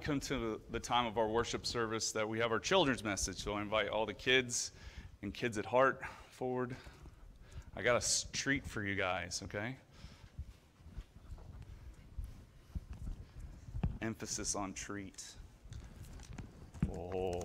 come to the time of our worship service that we have our children's message. So I invite all the kids and kids at heart forward. I got a treat for you guys, okay? Emphasis on treat. Oh.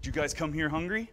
Did you guys come here hungry?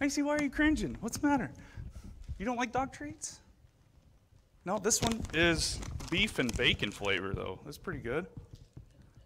I see, why are you cringing? What's the matter? You don't like dog treats? No, this one is beef and bacon flavor, though. That's pretty good.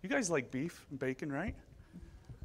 You guys like beef and bacon, right?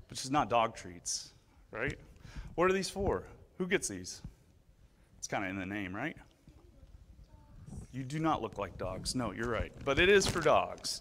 Which is not dog treats, right? What are these for? Who gets these? It's kind of in the name, right? You do not look like dogs. No, you're right. But it is for dogs.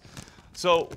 So,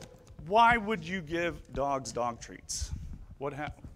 why would you give dogs dog treats? What happened?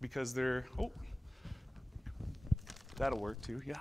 Because they're, oh, that'll work too, yeah.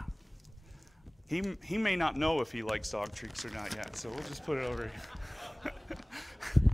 He, he may not know if he likes dog treats or not yet, so we'll just put it over here.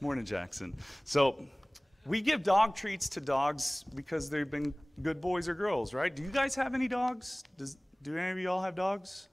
Morning, Jackson. So, we give dog treats to dogs because they've been good boys or girls, right? Do you guys have any dogs? Does, do any of you all have dogs?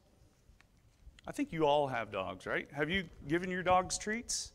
I think you all have dogs, right? Have you given your dogs treats?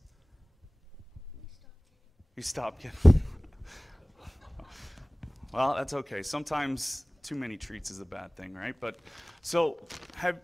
You stopped giving. well, that's okay. Sometimes too many treats is a bad thing, right? But so have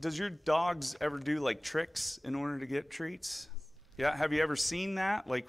does your dogs ever do like tricks in order to get treats? Yeah, have you ever seen that? Like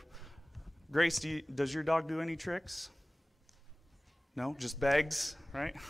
Grace, do you, does your dog do any tricks? No, just begs, right?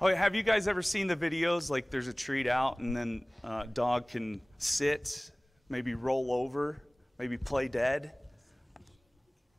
Oh, have you guys ever seen the videos? Like there's a treat out, and then uh, dog can sit, maybe roll over, maybe play dead.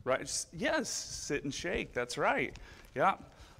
Right? Yes, sit and shake. That's right. Yeah.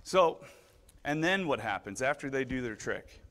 So and then what happens after they do their trick?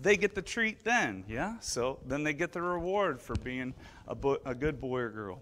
They get the treat then, yeah? So then they get the reward for being a, bo- a good boy or girl.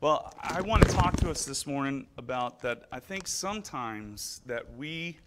Well, I want to talk to us this morning about that. I think sometimes that we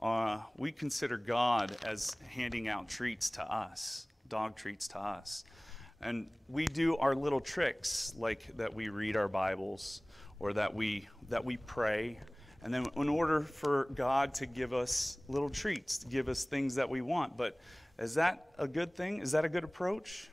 uh, we consider God as handing out treats to us, dog treats to us, and we do our little tricks like that. We read our Bibles, or that we that we pray, and then, in order for God to give us little treats, to give us things that we want. But is that a good thing? Is that a good approach?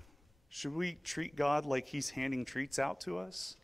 Should we treat God like He's handing treats out to us?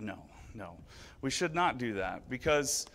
No, no. We should not do that because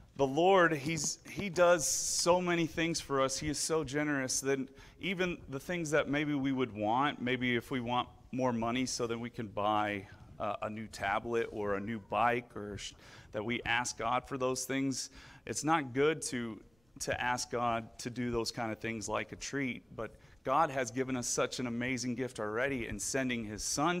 the Lord, He's He does so many things for us. He is so generous that even the things that maybe we would want, maybe if we want more money so that we can buy uh, a new tablet or a new bike or sh- that we ask God for those things. It's not good to, to ask God to do those kind of things like a treat, but God has given us such an amazing gift already in sending His Son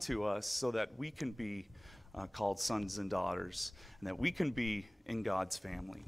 to us so that we can be uh, called sons and daughters and that we can be in God's family.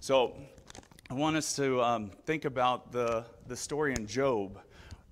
So I want us to um, think about the, the story in Job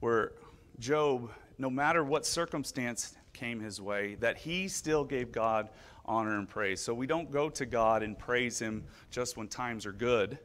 where Job, no matter what circumstance came his way, that he still gave God honor and praise. So we don't go to God and praise him just when times are good,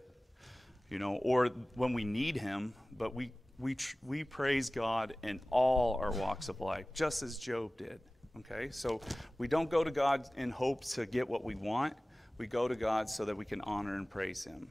you know, or when we need him, but we, we, we praise God in all our walks of life, just as Job did. Okay? So we don't go to God in hopes to get what we want. We go to God so that we can honor and praise him.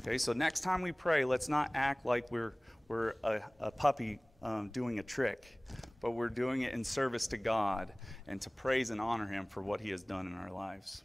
Okay, so next time we pray, let's not act like we're, we're a, a puppy um, doing a trick, but we're doing it in service to God and to praise and honor Him for what He has done in our lives.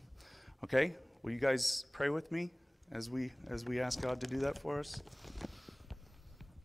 Okay? Will you guys pray with me as we as we ask God to do that for us?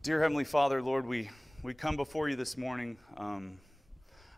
Dear Heavenly Father, Lord, we we come before you this morning. Um,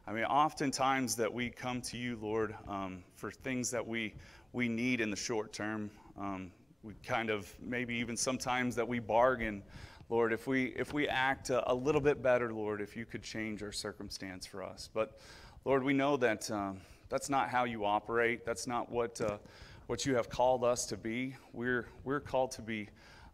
I mean, oftentimes that we come to you, Lord, um, for things that we we need in the short term. Um, we kind of maybe even sometimes that we bargain Lord, if we, if we act a, a, little bit better, Lord, if you could change our circumstance for us. But Lord, we know that um, that's not how you operate. That's not what, uh, what you have called us to be. We're, we're called to be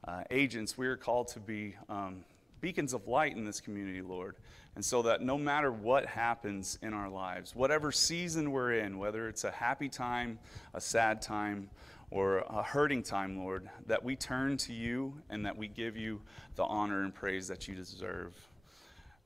uh, agents. We're called to be um, beacons of light in this community, Lord. And so that no matter what happens in our lives, whatever season we're in, whether it's a happy time, a sad time, or a hurting time, Lord, that we turn to you and that we give you the honor and praise that you deserve.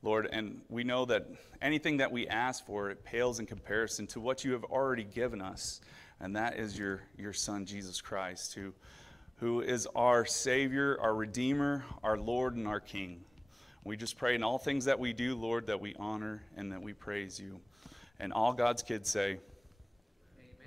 Lord, and we know that anything that we ask for, it pales in comparison to what you have already given us, and that is your, your Son, Jesus Christ, who, who is our Savior, our Redeemer, our Lord, and our King. We just pray in all things that we do, Lord, that we honor and that we praise you. And all God's kids say,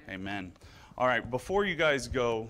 Amen. Amen. All right, before you guys go,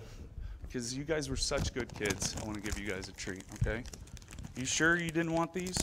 because you guys were such good kids, I want to give you guys a treat, okay? You sure you didn't want these?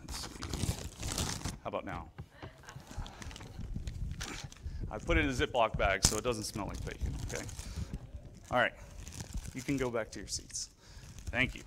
Let's see. How about now? I put it in a Ziploc bag so it doesn't smell like bacon, okay? All right, you can go back to your seats. Thank you.